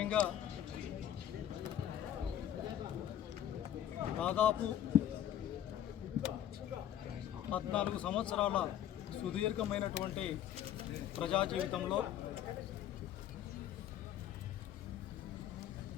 ముఖ్యంగా దాదాపు పద్నాలుగు సంవత్సరాల సుదీర్ఘమైనటువంటి ప్రజా జీవితంలో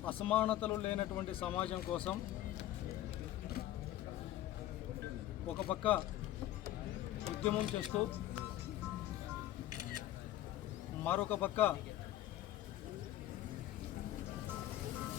అసమానతలు లేనటువంటి సమాజం కోసం ఒక పక్క ఉద్యమం చేస్తూ మరొక పక్క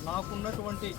నాకున్నటువంటి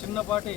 చిన్నపాటి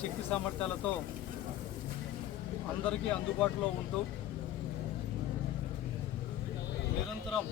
శక్తి సామర్థ్యాలతో అందరికీ అందుబాటులో ఉంటూ నిరంతరం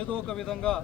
ఏదో ఒక విధంగా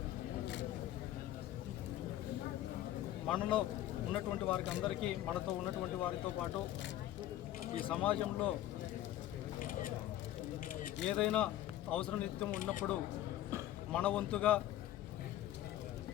మనలో ఉన్నటువంటి వారికి అందరికీ మనతో ఉన్నటువంటి వారితో పాటు ఈ సమాజంలో ఏదైనా అవసరం నిత్యం ఉన్నప్పుడు మన వంతుగా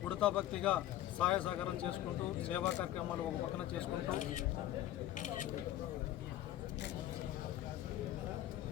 ఉడతా భక్తిగా సహాయ సహకారం చేసుకుంటూ సేవా కార్యక్రమాలు ఒక పక్కన చేసుకుంటూ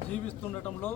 జీవిస్తుండటంలో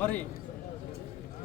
మరి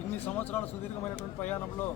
ఇన్ని సంవత్సరాల సుదీర్ఘమైనటువంటి ప్రయాణంలో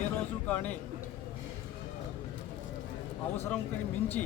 ఏ రోజు కానీ అవసరంకి మించి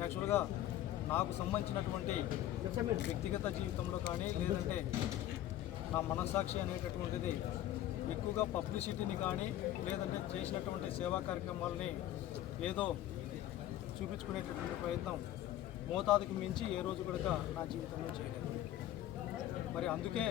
యాక్చువల్గా నాకు సంబంధించినటువంటి వ్యక్తిగత జీవితంలో కానీ లేదంటే నా మనస్సాక్షి అనేటటువంటిది ఎక్కువగా పబ్లిసిటీని కానీ లేదంటే చేసినటువంటి సేవా కార్యక్రమాలని ఏదో చూపించుకునేటటువంటి ప్రయత్నం మోతాదుకి మించి ఏ రోజు కూడా నా జీవితంలో చేయలేదు. మరి అందుకే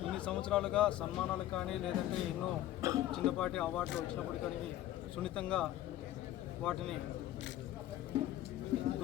ఇన్ని సంవత్సరాలుగా సన్మానాలు కానీ లేదంటే ఎన్నో చిన్నపాటి అవార్డులు వచ్చినప్పుడు కానీ సున్నితంగా వాటిని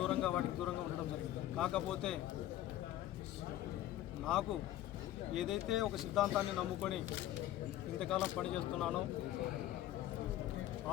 దూరంగా వాటికి దూరంగా ఉండడం జరిగింది. కాకపోతే నాకు ఏదైతే ఒక సిద్ధాంతాన్ని నమ్ముకొని ఇంతకాలం పనిచేస్తున్నానో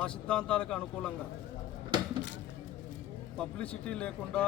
ఆ సిద్ధాంతాలకు అనుకూలంగా పబ్లిసిటీ లేకుండా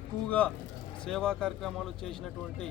ఎక్కువగా సేవా కార్యక్రమాలు చేసినటువంటి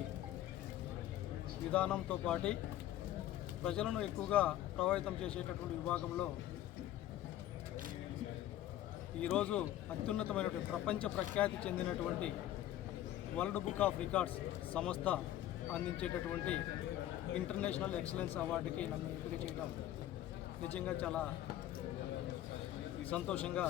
విధానంతో పాటు ప్రజలను ఎక్కువగా ప్రభావితం చేసేటటువంటి విభాగంలో ఈరోజు అత్యున్నతమైనటువంటి ప్రపంచ ప్రఖ్యాతి చెందినటువంటి వరల్డ్ బుక్ ఆఫ్ రికార్డ్స్ సంస్థ అందించేటటువంటి ఇంటర్నేషనల్ ఎక్సలెన్స్ అవార్డుకి నన్ను ఎంపిక చేయడం నిజంగా చాలా సంతోషంగా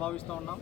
భావిస్తూ ఉన్నాం.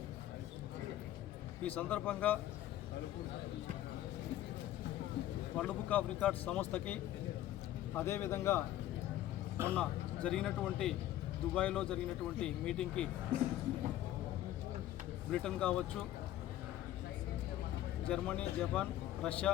ఈ సందర్భంగా వరల్డ్ బుక్ ఆఫ్ రికార్డ్స్ సంస్థకి అదేవిధంగా మొన్న జరిగినటువంటి దుబాయ్లో జరిగినటువంటి మీటింగ్కి బ్రిటన్ కావచ్చు జర్మనీ జపాన్ రష్యా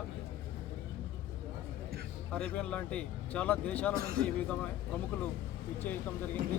అరేబియన్ లాంటి చాలా దేశాల నుంచి వివిధ ప్రముఖులు విచ్చేయటం జరిగింది.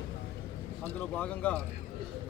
అందులో భాగంగా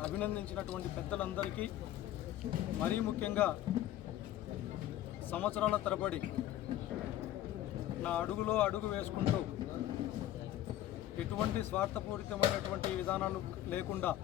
అభినందించినటువంటి పెద్దలందరికీ మరీ ముఖ్యంగా సంవత్సరాల తరబడి నా అడుగులో అడుగు వేసుకుంటూ ఎటువంటి స్వార్థపూరితమైనటువంటి విధానాలు లేకుండా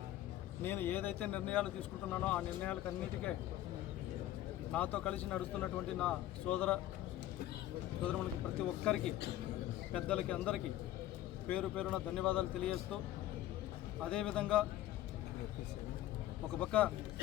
నేను ఏదైతే నిర్ణయాలు తీసుకుంటున్నానో ఆ నిర్ణయాలకు నాతో కలిసి నడుస్తున్నటువంటి నా సోదర సోదరునికి ప్రతి ఒక్కరికి పెద్దలకి అందరికీ పేరు పేరున ధన్యవాదాలు తెలియజేస్తూ అదేవిధంగా ఒక పక్క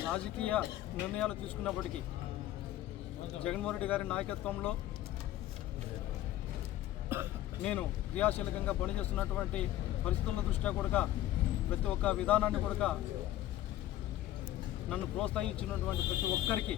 రాజకీయ నిర్ణయాలు తీసుకున్నప్పటికీ జగన్మోహన్ రెడ్డి గారి నాయకత్వంలో నేను క్రియాశీలకంగా పనిచేస్తున్నటువంటి పరిస్థితుల దృష్ట్యా కూడా ప్రతి ఒక్క విధానాన్ని కూడా నన్ను ప్రోత్సహించినటువంటి ప్రతి ఒక్కరికి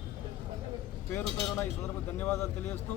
పేరు పేరున ఈ సందర్భంగా ధన్యవాదాలు తెలియజేస్తూ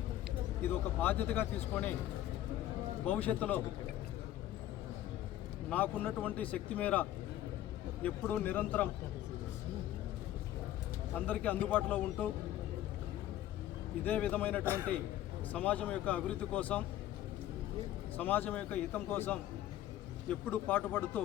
ఇది ఒక బాధ్యతగా తీసుకొని భవిష్యత్తులో నాకున్నటువంటి శక్తి మేర ఎప్పుడూ నిరంతరం అందరికీ అందుబాటులో ఉంటూ ఇదే విధమైనటువంటి సమాజం యొక్క అభివృద్ధి కోసం సమాజం యొక్క హితం కోసం ఎప్పుడు పాటుపడుతూ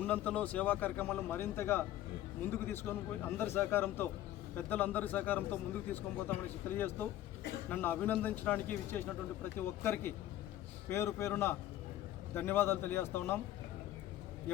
ఉన్నంతలో సేవా కార్యక్రమాలు మరింతగా ముందుకు తీసుకొని పోయి అందరి సహకారంతో పెద్దలందరి సహకారంతో ముందుకు తీసుకొని పోతామని తెలియజేస్తూ నన్ను అభినందించడానికి విచ్చేసినటువంటి ప్రతి ఒక్కరికి పేరు పేరున ధన్యవాదాలు తెలియజేస్తూ ఉన్నాం.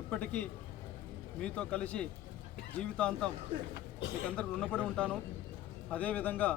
ఎప్పటికీ మీతో కలిసి జీవితాంతం మీకందరికి రుణపడి ఉంటాను. అదేవిధంగా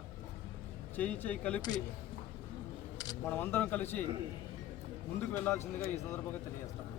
చేయి చేయి కలిపి మనమందరం కలిసి ముందుకు వెళ్ళాల్సిందిగా ఈ సందర్భంగా తెలియజేస్తాను.